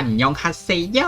อันยองคาเซโย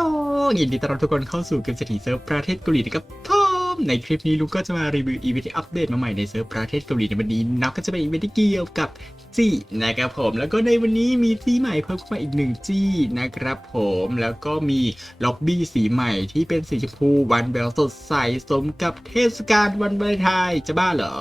ยินดีต้อนรับทุกคนเข้าสู่เกมเศรษฐีเซิร์ฟประเทศเกาหลีนะครับผมในคลิปนี้ลุงก็จะมารีวิวอีเวนต์ที่อัปเดตมาใหม่ในเซิร์ฟประเทศเกาหลีในวันนี้นับก็จะเป็นอีเวนต์ที่เกี่ยวกับจี้นะครับผม แล้วก็ในวันนี้มีจี้ใหม่เพิ่มเข้ามาอีกหนึ่งจี้นะครับผมแล้วก็มีล็อบบี้สีใหม่ที่เป็นสีชมพูวันแววสดใสสมกับเทศกาลวันวาเลนไทน์จะบ้าเหรอ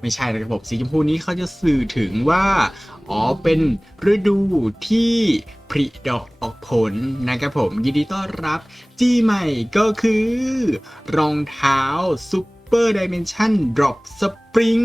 ไม่ใช่นะครับผมสีชมพูนี้เขาจะสื่อถึงว่าอ๋อเป็นฤดูที่ผลิดอกออกผลนะครับผมยินดีต้อนรับจี้ใหม่ก็คือ รองเท้าซูเปอร์ดิเมนชันดรอปสปริง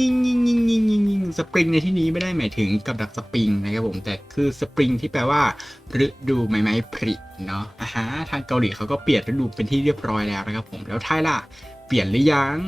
ยิงยิงยิงยิงยิงยิงสปริงในที่นี้ไม่ได้หมายถึงกับดักสปริงนะครับผมแต่คือสปริงที่แปลว่าฤดูใบไม้ผลิเนาะอ่าฮะทางเกาหลีเขาก็เปลี่ยนฤดูเป็นที่เรียบร้อยแล้วนะครับผมแล้วไทยล่ะเปลี่ยนหรือยัง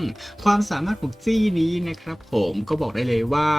ความสามารถของจี้นี้นะครับผมก็บอกได้เลยว่า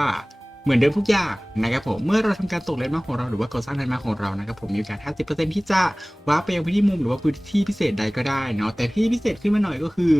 เหมือนเดิมทุกอย่างนะครับผมเมื่อเราทำการตกเลนมาของเราหรือว่าก่อสร้างเลนมาของเรานะครับผมมีโอกาส 50%ที่จะว้าไปยังพื้นที่มุมหรือว่าพื้นที่พิเศษใดก็ได้เนาะแต่ที่พิเศษขึ้นมาหน่อยก็คือ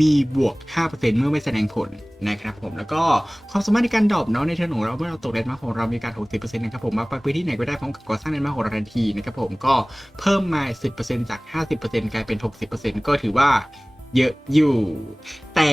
มีบวก 5%เมื่อไม่แสดงผลนะครับผมแล้วก็ความสามารถในการดรอปเนาะในเทิร์นของเราเมื่อเราตกเลนมาของเรามีการ 60%นะครับผมมาไปพื้นที่ไหนก็ได้พร้อมกับก่อสร้างเลนมาของเราทันทีนะครับผมก็เพิ่มมา 10%จาก 50%กลายเป็น 60%ก็ถือว่า เยอะอยู่ แต่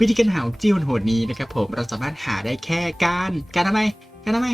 วิธีการหาของจิ้วโหดนี้นะครับผมเราสามารถหาได้แค่การการทำไมการทำไม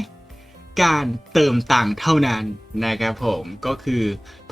การเติมตังค์เท่านั้นนะครับผมก็คือ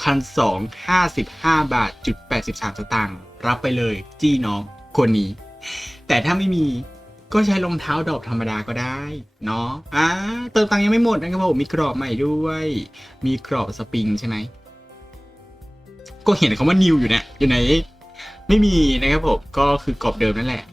พันสองห้าสิบห้าบาทจุดแปดสิบสามสตางค์รับไปเลยจี้น้องคนนี้ แต่ถ้าไม่มีก็ใช้รองเท้าดอกธรรมดาก็ได้ เนาะอ่าเติมตังค์ยังไม่หมดนะครับผมมีกรอบใหม่ด้วย มีกรอบสปริงใช่ไหม ก็เห็นคำว่านิวอยู่เนี่ยอยู่ไหน ไม่มีนะครับผม ก็คือกรอบเดิมนั่นแหละ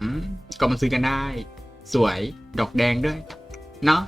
อืมก็มาซื้อกันได้ สวยดอกแดงด้วย เนาะ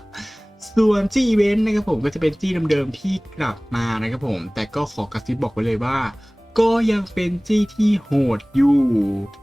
ส่วนจี้อีเวนต์นะครับผมก็จะเป็นจี้เดิมๆที่กลับมานะครับผม แต่ก็ขอกระซิบบอกไว้เลยว่า ก็ยังเป็นจี้ที่โหดอยู่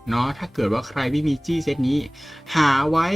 เนาะถ้าเกิดว่าใครไม่มีจี้เซตนี้ หาไว้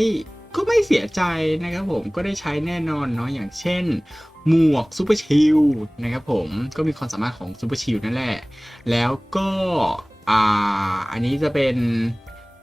ก็ไม่เสียใจนะครับผมก็ได้ใช้แน่นอนเนาะอย่างเช่น หมวกซูเปอร์ชิลนะครับผมก็มีความสามารถของซูเปอร์ชิลนั่นแหละ แล้วก็ อ่าอันนี้จะเป็น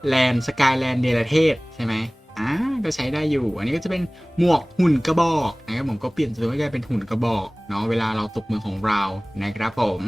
แลนสกายแลนเดลเทศใช่ไหมอ่าก็ใช้ได้อยู่ อันนี้ก็จะเป็นหมวกหุ่นกระบอกนะครับผมก็เปลี่ยนตัวให้กลายเป็นหุ่นกระบอกเนาะเวลาเราตกมือของเรานะครับผม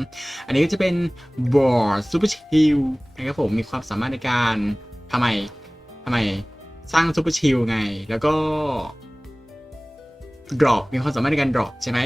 อันนี้ก็จะเป็นบอร์ดซูเปอร์ชิลนะครับผมมีความสามารถในการทำไมทำไมสร้างซูเปอร์ชิลไง แล้วก็ drop มีความสามารถในการ drop ใช่ไหม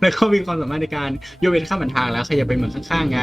แล้วก็มีความสามารถในการโยกเว้นข้ามบันทางแล้วขยับไปเหมือนข้างๆไง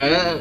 เออ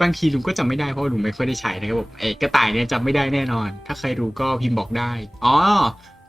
บางทีลุงก็จำไม่ได้เพราะลุงไม่ค่อยได้ใช้นะครับผมเอกกระต่ายเนี่ยจำไม่ได้แน่นอน ถ้าใครรู้ก็พิมพ์บอกได้ อ๋อ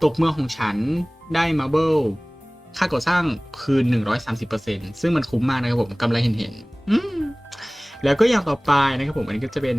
ตกเมืองของฉันได้มาเบิลค่าก่อสร้างคืน 130%ซึ่งมันคุ้มมากนะครับผมกำไรเห็นเห็นๆแล้วก็อย่างต่อไปนะครับผมอันนี้ก็จะเป็น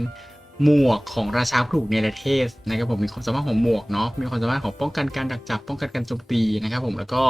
หมวกของราชาผูกเนรเทศนะครับผมมีความสามารถของหมวกเนาะมีความสามารถของป้องกันการดักจับ ป้องกันการโจมตีนะครับผมแล้วก็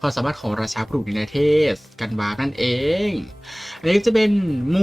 ความสามารถของราชาผูกเนรเทศกันวาร์นั่นเองอันนี้จะเป็นหม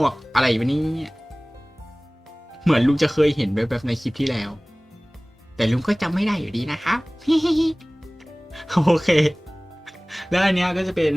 วกอะไรวะนี่เหมือนลุงจะเคยเห็นแบบในคลิปที่แล้ว แต่ลุงก็จำไม่ได้อยู่ดีนะครับโอเค แล้วอันนี้ก็จะเป็น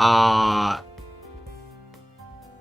อ่า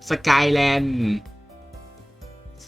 สกายแลนด์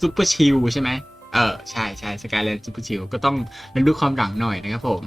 ซูเปอร์ชิลใช่ไหมเออใช่ใช่สกายแลนด์ซูเปอร์ชิลก็ต้องนึกดูความหลังหน่อยนะครับผม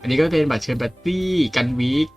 อันนี้ก็เป็นบัตรเชิญปาร์ตี้กันวีค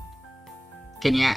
แค่เนี้ย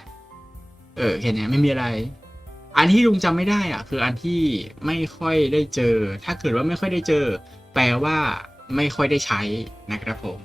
เออแค่เนี้ยไม่มีอะไร อันที่ลุงจำไม่ได้อะ คืออันที่ไม่ค่อยได้เจอ ถ้าเกิดว่าไม่ค่อยได้เจอ แปลว่าไม่ค่อยได้ใช้นะครับผม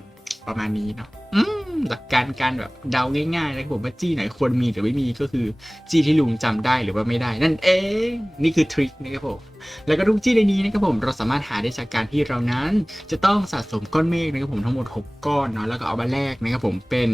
ประมาณนี้เนาะอืม หลักการการแบบเดาง่ายๆนะครับผมว่าจี้ไหนควรมีหรือไม่มีก็คือจี้ที่ลุงจำได้หรือว่าไม่ได้ นั่นเองนี่คือทริคนะครับผมแล้วก็ทุกจี้ในนี้นะครับผมเราสามารถหาได้จากการที่เรานั้น จะต้องสะสมก้อนเมฆนะครับผมทั้งหมด 6 ก้อนเนาะแล้วก็เอามาแลกนะครับผมเป็น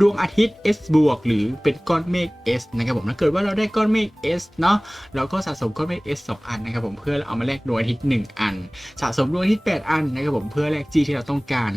ดวงอาทิตย์ S บวกหรือเป็นก้อนเมฆ S นะครับผมถ้าเกิดว่าเราได้ก้อนเมฆ S เนาะเราก็สะสมก้อนเมฆ S 2 อันนะครับผมเพื่อเอามาแลกดวงอาทิตย์ 1 อัน สะสมดวงอาทิตย์ 8 อันนะครับผมเพื่อแลกจี้ที่เราต้องการ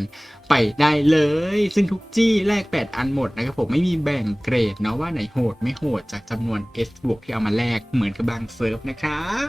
ไปได้เลย ซึ่งทุกจี้แลก 8 อันหมดนะครับผมไม่มีแบ่งเกรดเนาะว่าไหนโหดไม่โหดจากจำนวน S บวกที่เอามาแลกเหมือนกับบางเซิร์ฟนะครับ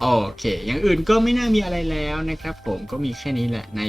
โอเค อย่างอื่นก็ไม่น่ามีอะไรแล้วนะครับ ผมก็มีแค่นี้แหละใน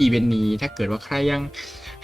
อีเวนต์นี้ ถ้าเกิดว่าใครยัง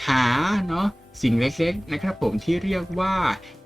หาเนาะสิ่งเล็กๆนะครับ ผมที่เรียกว่า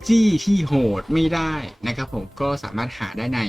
จี้ที่โหดไม่ได้นะครับ ผมก็สามารถหาได้ใน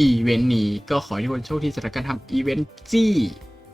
อีเวนต์นี้ ก็ขอให้ทุกคนโชคดีสำหรับการทำอีเวนต์จี้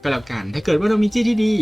ก็แล้วกัน ถ้าเกิดว่าเรามีจี้ที่ดี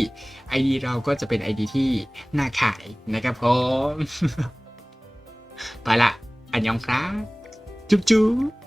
ID เราก็จะเป็น ID ที่น่าขายนะครับผมไปละอันยองครับจุ๊บจุ๊บ